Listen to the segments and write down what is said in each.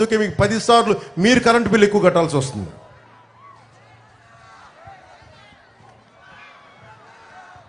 అందుకే మీకు పది సార్లు మీరు కరెంటు బిల్లు ఎక్కువ కట్టాల్సి వస్తుంది.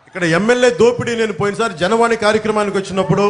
ఇక్కడ ఎమ్మెల్యే దోపిడీ నేను పోయినసారి జనవాణి కార్యక్రమానికి వచ్చినప్పుడు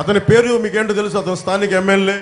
అతని పేరు మీకేంటో తెలుసు అతను స్థానిక ఎమ్మెల్యే.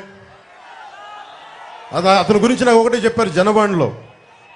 అత అతని గురించి నాకు ఒకటే చెప్పారు జనవాణిలో.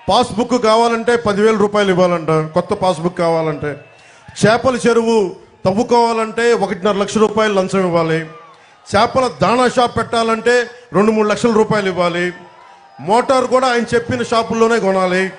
పాస్బుక్ కావాలంటే పదివేల రూపాయలు ఇవ్వాలంట కొత్త పాస్బుక్ కావాలంటే. చేపల చెరువు తవ్వుకోవాలంటే ఒకటిన్నర లక్ష రూపాయలు లంచం ఇవ్వాలి. చేపల దాణా షాప్ పెట్టాలంటే రెండు మూడు లక్షల రూపాయలు ఇవ్వాలి. మోటార్ కూడా ఆయన చెప్పిన షాపుల్లోనే కొనాలి.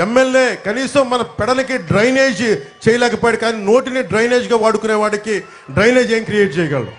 ఎమ్మెల్యే కనీసం మన పెడలకి డ్రైనేజ్ చేయలేకపోయాడు కానీ నోటిని డ్రైనేజ్గా వాడుకునే వాడికి డ్రైనేజ్ ఏం క్రియేట్ చేయగలడు?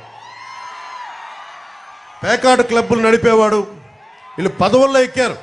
పేకాట క్లబ్బులు నడిపేవాడు. వీళ్ళు పదవుల్లో ఎక్కారు.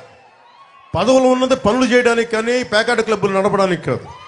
పదవులు ఉన్నది పనులు చేయడానికి కానీ పేకాట క్లబ్బులు నడపడానికి కాదు.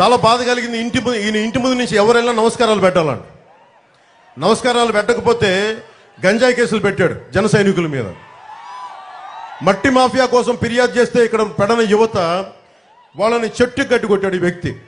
చాలా బాధ కలిగింది. ఇంటి ముందు ఈయన ఇంటి ముందు నుంచి ఎవరైనా నమస్కారాలు పెట్టాలండి. నమస్కారాలు పెట్టకపోతే గంజాయి కేసులు పెట్టాడు జన సైనికుల మీద. మట్టి మాఫియా కోసం ఫిర్యాదు చేస్తే ఇక్కడ పెడన యువత వాళ్ళని చెట్టు కట్టుకొట్టాడు ఈ వ్యక్తి.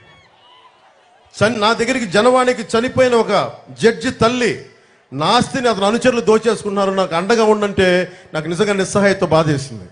చని నా దగ్గరికి జనవాణికి చనిపోయిన ఒక జడ్జి తల్లి నా ఆస్తిని అతను అనుచరులు దోచేసుకున్నారు. నాకు అండగా ఉండంటే నాకు నిజంగా నిస్సహాయత బాధేసింది.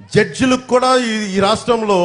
జడ్జిలకు కూడా ఈ ఈ రాష్ట్రంలో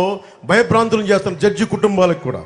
భయభ్రాంతులను చేస్తున్న జడ్జి కుటుంబాలకు కూడా.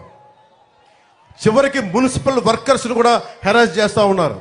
చివరికి మున్సిపల్ వర్కర్స్ని కూడా హెరాస్ చేస్తూ ఉన్నారు.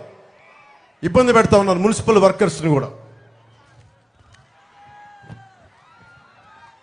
ఇబ్బంది పెడతా ఉన్నారు మున్సిపల్ వర్కర్స్ని కూడా.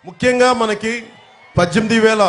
ముఖ్యంగా మనకి పద్దెనిమిది వేల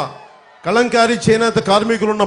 కలంకారీ చేనేత కార్మికులు ఉన్న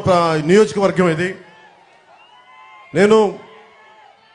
నియోజకవర్గం ఇది. నేను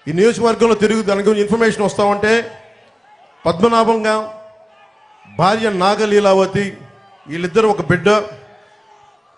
ఈ నియోజకవర్గంలో తిరుగు దాని గురించి ఇన్ఫర్మేషన్ వస్తామంటే పద్మనాభంగా భార్య నాగలీలావతి వీళ్ళిద్దరు ఒక బిడ్డ.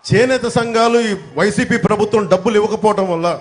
చేనేత సంఘాలు ఈ వైసీపీ ప్రభుత్వం డబ్బులు ఇవ్వకపోవటం వల్ల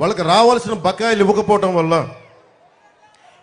వాళ్ళకి రావాల్సిన బకాయిలు ఇవ్వకపోవటం వల్ల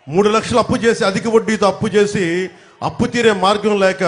మూడు లక్షలు అప్పు చేసి అధిక వడ్డీతో అప్పు చేసి అప్పు తీరే మార్గం లేక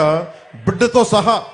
బిడ్డతో సహా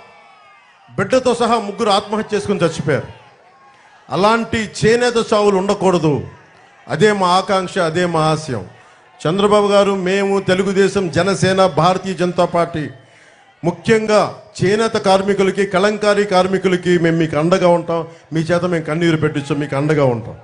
బిడ్డతో సహా ముగ్గురు ఆత్మహత్య చేసుకుని చచ్చిపోయారు. అలాంటి చేనేత చావులు ఉండకూడదు. అదే మా ఆకాంక్ష అదే మా ఆశయం. చంద్రబాబు గారు మేము తెలుగుదేశం జనసేన భారతీయ జనతా పార్టీ ముఖ్యంగా చేనేత కార్మికులకి కలంకారీ కార్మికులకి మేము మీకు అండగా ఉంటాం. మీ చేత మేము కన్నీరు పెట్టించాం మీకు అండగా ఉంటాం.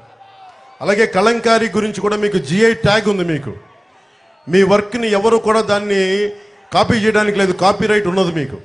అలాగే కలంకారీ గురించి కూడా మీకు జిఐ ట్యాగ్ ఉంది మీకు. మీ వర్క్ని ఎవరు కూడా దాన్ని కాపీ చేయడానికి లేదు కాపీ రైట్ ఉన్నది మీకు.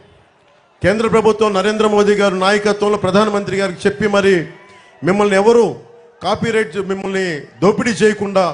కేంద్ర ప్రభుత్వం నరేంద్ర మోదీ గారు నాయకత్వంలో ప్రధానమంత్రి గారికి చెప్పి మరి మిమ్మల్ని ఎవరు కాపీ రైట్ మిమ్మల్ని దోపిడీ చేయకుండా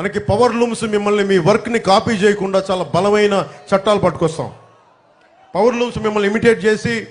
మనకి పవర్ లూమ్స్ మిమ్మల్ని మీ వర్క్ని కాపీ చేయకుండా చాలా బలమైన చట్టాలు పట్టుకొస్తాం. పవర్ లూమ్స్ మిమ్మల్ని ఇమిటేట్ చేసి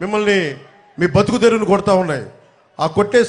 మిమ్మల్ని మీ బతుకు తెరువును కొడతా ఉన్నాయి. ఆ కొట్టే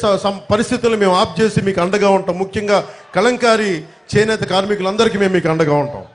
పరిస్థితులు సం- మేము ఆప్ చేసి మీకు అండగా ఉంటాం. ముఖ్యంగా కలంకారీ చేనేత కార్మికులందరికీ మేము మీకు అండగా ఉంటాం.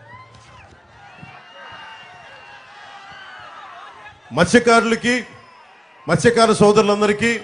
మత్స్యకారులకి మత్స్యకార సోదరులందరికీ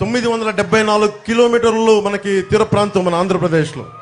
తొమ్మిది వందల డెబ్బై నాలుగు కిలోమీటర్లు మనకి తీర ప్రాంతం మన ఆంధ్రప్రదేశ్లో.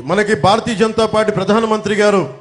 మనకి భారతీయ జనతా పార్టీ ప్రధానమంత్రి గారు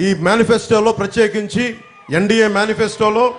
ఈ మేనిఫెస్టోలో ప్రత్యేకించి ఎన్డీఏ మేనిఫెస్టోలో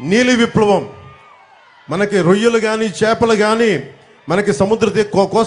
నీలి విప్లవం. మనకి రొయ్యలు కానీ చేపలు కానీ మనకి సముద్ర తీ-